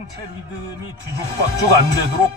상체 리듬이 뒤죽박죽 안 되도록